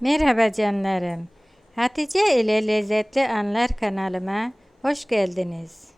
Merhaba canlarım. Hatice ile Lezzetli Anlar kanalıma hoş geldiniz.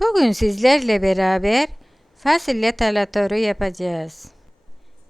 Bugün sizlerle beraber fasulye talatoru yapacağız.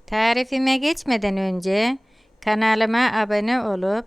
Tarifime geçmeden önce kanalıma abone olup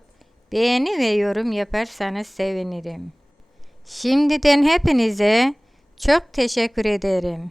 beğeni ve yorum yaparsanız sevinirim. Şimdiden hepinize çok teşekkür ederim.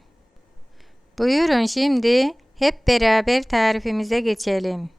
Buyurun şimdi hep beraber tarifimize geçelim.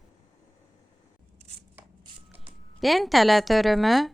Ben talatorumu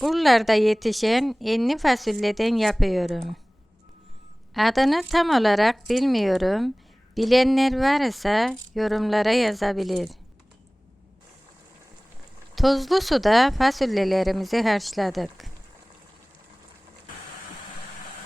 buralarda yetişen enli fasulyeden yapıyorum. Adını tam olarak bilmiyorum. Bilenler varsa yorumlara yazabilir. Tuzlu suda fasulyelerimizi haşladık.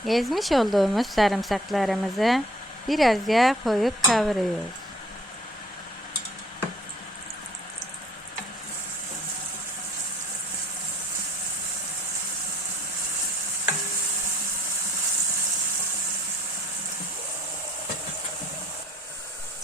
Ezmiş olduğumuz sarımsaklarımızı biraz yağ koyup kavuruyoruz.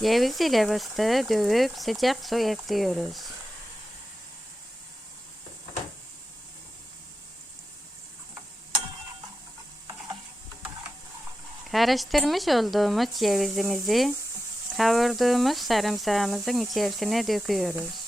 Ceviz ile fıstığı dövüp sıcak su ekliyoruz. Karıştırmış olduğumuz cevizimizi kavurduğumuz sarımsağımızın içerisine döküyoruz.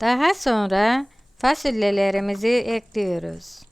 Daha sonra fasulyelerimizi ekliyoruz.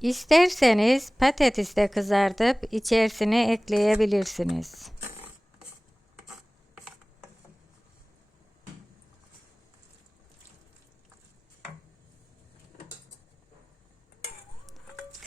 İsterseniz patates de kızartıp içerisine ekleyebilirsiniz.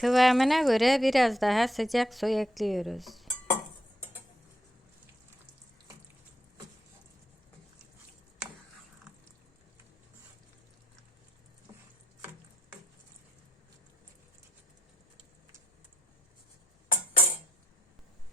Kıvamına göre biraz daha sıcak su ekliyoruz.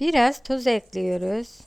Biraz tuz ekliyoruz.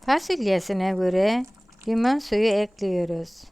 Fasulyesine göre limon suyu ekliyoruz.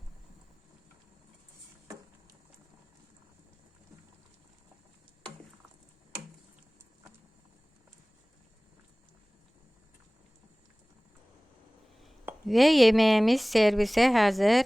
Ve yemeğimiz servise hazır.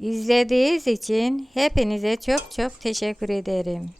İzlediğiniz için hepinize çok çok teşekkür ederim.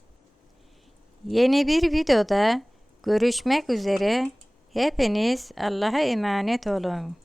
Yeni bir videoda görüşmek üzere. Hepiniz Allah'a emanet olun.